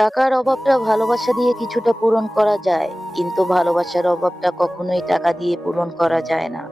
টাকার অভাবটা ভালোবাসা দিয়ে কিছুটা পূরণ করা যায়, কিন্তু ভালোবাসার অভাবটা কখনোই টাকা দিয়ে পূরণ করা যায় না।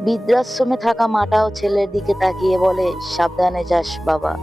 বৃদ্ধাশ্রমে থাকা মাটাও ছেলের দিকে তাকিয়ে বলে, সাবধানে যাস, বাবা।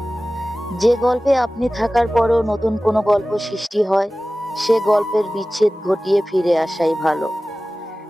যে গল্পে আপনি থাকার পরও নতুন কোনো গল্প সৃষ্টি হয়, সে গল্পের বিচ্ছেদ ঘটিয়ে ফিরে আসাই ভালো।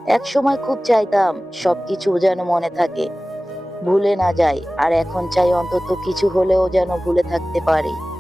এক সময় খুব চাইতাম সব সবকিছু যেন মনে থাকে। ভুলে না যায় আর এখন চাই অন্তত কিছু হলেও যেন ভুলে থাকতে পারি।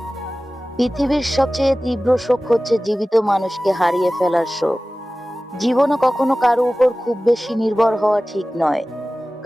পৃথিবীর সবচেয়ে তীব্র শোক হচ্ছে জীবিত মানুষকে হারিয়ে ফেলার শোক। জীবনে কখনো কারও উপর খুব বেশি নির্ভর হওয়া ঠিক নয়,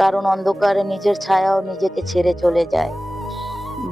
কারণ অন্ধকারে নিজের ছায়াও নিজেকে ছেড়ে চলে যায়।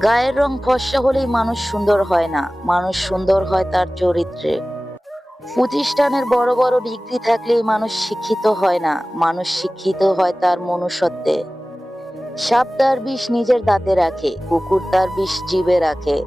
গায়ের রং ফর্সা হলেই মানুষ সুন্দর হয় না, মানুষ সুন্দর হয় তার চরিত্রে। প্রতিষ্ঠানের বড় বড় ডিগ্রি থাকলেই মানুষ শিক্ষিত হয় না, মানুষ শিক্ষিত হয় তার মনুষ্যত্বে। সাপ তার বিষ নিজের দাঁতে রাখে, কুকুর তার বিষ জীবে রাখে।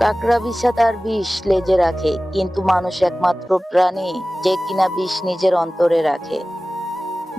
কাকড়া বিষা তার বিষ লেজে রাখে, কিন্তু মানুষ একমাত্র প্রাণী যে কিনা বিষ নিজের অন্তরে রাখে।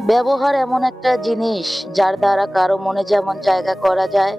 ব্যবহার এমন একটা জিনিস যার দ্বারা কারও মনে যেমন জায়গা করা যায়,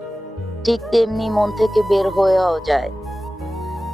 ঠিক তেমনি মন থেকে বের হয়েও যায়।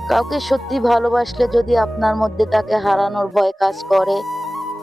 কাউকে সত্যি ভালোবাসলে যদি আপনার মধ্যে তাকে হারানোর ভয় কাজ করে,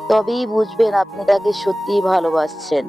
তবেই বুঝবেন আপনি তাকে সত্যিই ভালোবাসছেন।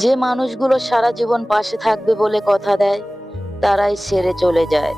যে মানুষগুলো সারা জীবন পাশে থাকবে বলে কথা দেয়, তারাই ছেড়ে চলে যায়।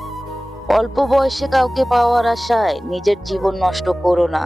অল্প বয়সে কাউকে পাওয়ার আশায় নিজের জীবন নষ্ট করো না।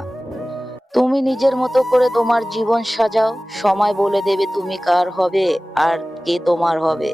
তুমি নিজের মতো করে তোমার জীবন সাজাও, সময় বলে দেবে তুমি কার হবে আর কে তোমার হবে।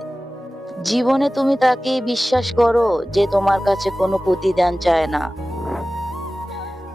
জীবনে তুমি তাকেই বিশ্বাস করো যে তোমার কাছে কোনো প্রতিদান চায় না।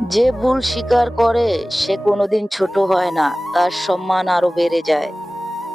যে ভুল স্বীকার করে সে কোনোদিন ছোট হয় না, তার সম্মান আরও বেড়ে যায়।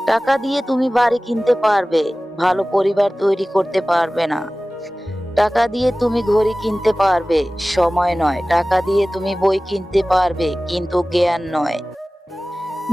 টাকা দিয়ে তুমি বাড়ি কিনতে পারবে, ভালো পরিবার তৈরি করতে পারবে না। টাকা দিয়ে তুমি ঘড়ি কিনতে পারবে। সময় নয়, টাকা দিয়ে তুমি বই কিনতে পারবে, কিন্তু জ্ঞান নয়।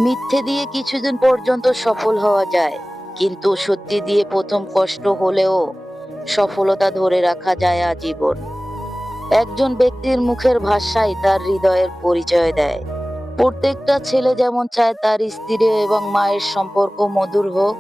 মিথ্যে দিয়ে কিছুদিন পর্যন্ত সফল হওয়া যায়, কিন্তু সত্যি দিয়ে প্রথম কষ্ট হলেও সফলতা ধরে রাখা যায় আজীবন। একজন ব্যক্তির মুখের ভাষাই তার হৃদয়ের পরিচয় দেয়। প্রত্যেকটা ছেলে যেমন চায় তার স্ত্রী এবং মায়ের সম্পর্ক মধুর হোক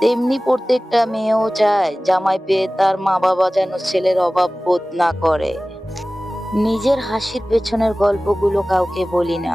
তেমনি প্রত্যেকটা মেয়েও চায় জামাই পেয়ে তার মা বাবা যেন ছেলের অভাব বোধ না করে। নিজের হাসির পেছনের গল্পগুলো কাউকে বলি না।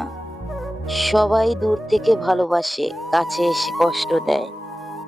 সবাই দূর থেকে ভালোবাসে, কাছে এসে কষ্ট দেয়।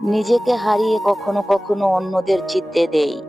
নিজেকে হারিয়ে কখনো কখনো অন্যদের চিত্তে দেই।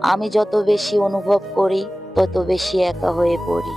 আমি যত বেশি অনুভব করি, তত বেশি একা হয়ে পড়ি।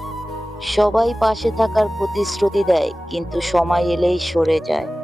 সবাই পাশে থাকার প্রতিশ্রুতি দেয়, কিন্তু সময় এলেই সরে যায়।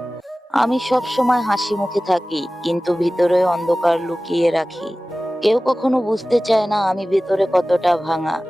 আমি সব সময় হাসি মুখে থাকি, কিন্তু ভিতরে অন্ধকার লুকিয়ে রাখি। কেউ কখনো বুঝতে চায় না আমি ভেতরে কতটা ভাঙা।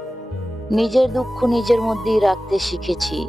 নিজের দুঃখ নিজের মধ্যেই রাখতে শিখেছি।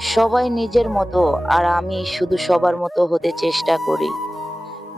সবাই নিজের মতো, আর আমি শুধু সবার মতো হতে চেষ্টা করি।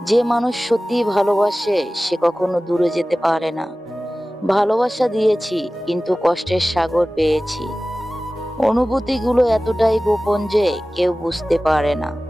যে মানুষ সত্যিই ভালোবাসে, সে কখনো দূরে যেতে পারে না। ভালোবাসা দিয়েছি, কিন্তু কষ্টের সাগর পেয়েছি। অনুভূতিগুলো এতটাই গোপন যে, কেউ বুঝতে পারে না।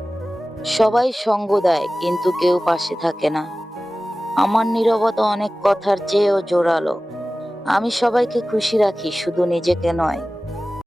সবাই সঙ্গ দেয়, কিন্তু কেউ পাশে থাকে না। আমার নিরবতা অনেক কথার চেয়েও জোরালো। আমি সবাইকে খুশি রাখি, শুধু নিজেকে নয়।